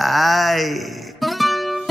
Ay.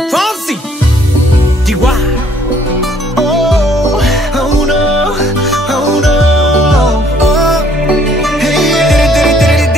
Fonsi. Oh, oh no, oh no. Oh, hey.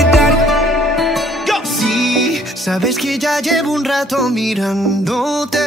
Sí, sabes que ya llevo un rato mirándote.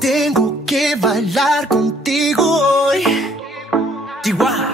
Tengo que bailar contigo hoy. Chihuahua.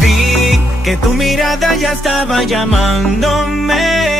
Vi que tu mirada ya estaba llamándome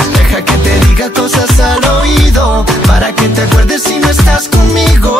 Cosas al oído. Para que te acuerdes si no estás conmigo.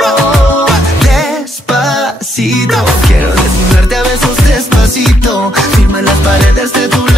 Despacito, quiero desnudarte a besos despacito. Firma las paredes de tu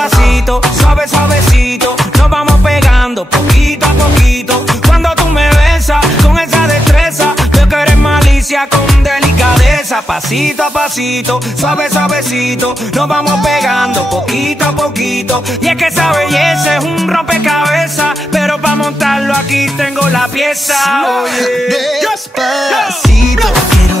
Pasito, suave, suavecito. Nos vamos pegando poquito a poquito. Cuando tú me besas con esa destreza, veo que eres malicia con delicadeza. Pasito a pasito, suave, suavecito. Nos vamos pegando poquito a poquito. Y es que esa belleza es un rompecabezas. Pero para montarlo aquí tengo la pieza. Oye. Despacito, quiero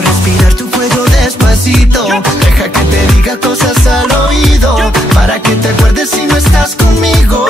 respirar tu cuello despacito. Deja que te diga cosas al oído para que te acuerdes si no estás conmigo.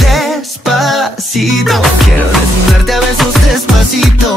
Despacito, quiero desnudarte a besos despacito.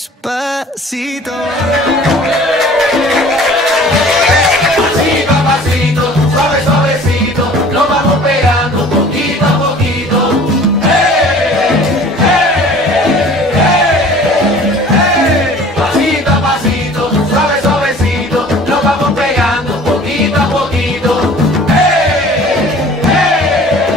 despacito.